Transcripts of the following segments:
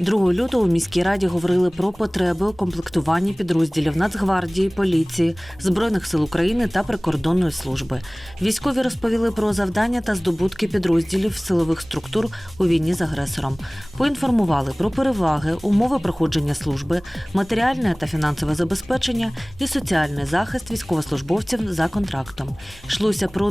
2 лютого у міській раді говорили про потреби у комплектуванні підрозділів Нацгвардії, поліції, Збройних сил України та прикордонної служби. Військові розповіли про завдання та здобутки підрозділів силових структур у війні з агресором. Поінформували про переваги, умови проходження служби, матеріальне та фінансове забезпечення і соціальний захист військовослужбовців за контрактом. Йшлося про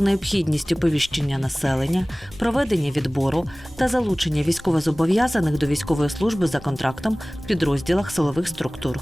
необхідність оповіщення населення, проведення відбору та залучення військовозобов'язаних до військової служби за контрактом в підрозділах силових структур.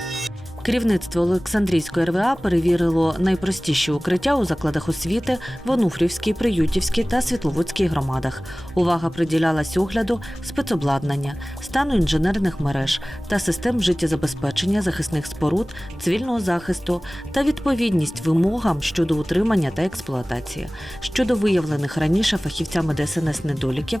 Керівництво Олександрійської РВА перевірило найпростіші укриття у закладах освіти в Онуфрівській, Приютівській та Світловодській громадах. Увага приділялась огляду спецобладнання, стану інженерних мереж та систем життєзабезпечення захисних споруд, цивільного захисту та відповідність вимогам щодо утримання та експлуатації. Щодо виявлених раніше фахівцями ДСНС недоліків,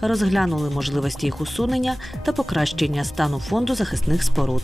розглянули можливості їх усунення та покращення стану фонду захисних споруд.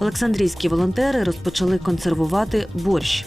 Олександрійські волонтери розпочали консервувати борщ.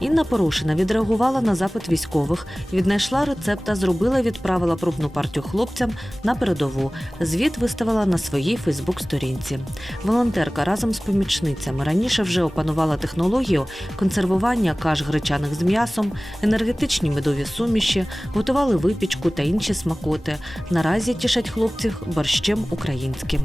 Інна Порошина відреагувала на запит військових, віднайшла рецепт та зробила відправила пробну партію хлопцям на передову. Звіт виставила на своїй Фейсбук-сторінці. Волонтерка разом з помічницями раніше вже опанувала технологію консервування каш гречаних з м'ясом, енергетичні медові суміші, готували випічку та інші смакоти. Наразі тішать хлопців борщем українським.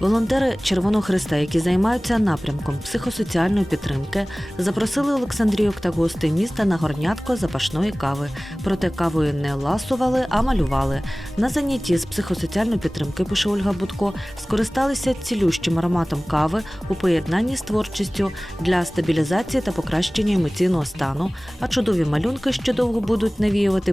Волонтери Червоного Христа, які займаються напрямком психосоціальної підтримки, запросили Олександрійок та гостей міста на горнятко запашної кави. Проте кавою не ласували, а малювали. На занятті з психосоціальної підтримки, пише Ольга Будко, скористалися цілющим ароматом кави у поєднанні з творчістю для стабілізації та покращення емоційного стану, а чудові малюнки ще довго будуть навіювати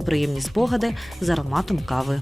приємні спогади з ароматом кави.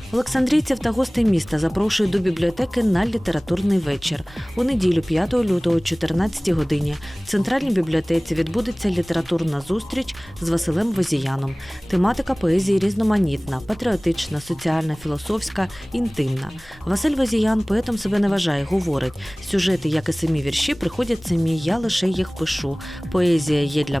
Олександрійців та гостей міста запрошують до бібліотеки на літературний вечір. У неділю 5 лютого, о 14 годині, в центральній бібліотеці відбудеться літературна зустріч з Василем Возіяном. Тематика поезії різноманітна, патріотична, соціальна, філософська, інтимна. Василь Возіян поетом себе не вважає, говорить: сюжети, як і самі вірші, приходять самі, я лише їх пишу. Поезія є для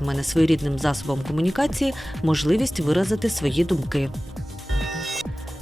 мене своєрідним засобом комунікації, можливість виразити свої думки.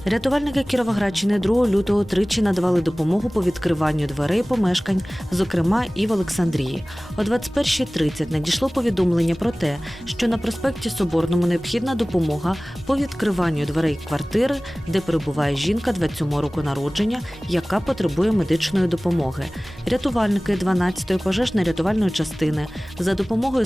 Рятувальники Кіровоградщини 2 лютого тричі надавали допомогу по відкриванню дверей помешкань, зокрема і в Олександрії. О 21.30 надійшло повідомлення про те, що на проспекті Соборному необхідна допомога по відкриванню дверей квартири, де перебуває жінка 27 року народження, яка потребує медичної допомоги. Рятувальники 12-ї пожежно-рятувальної частини за допомогою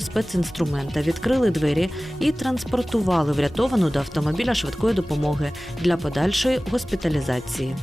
спецінструмента відкрили двері і транспортували врятовану до автомобіля швидкої допомоги для подальшої госпіталізації.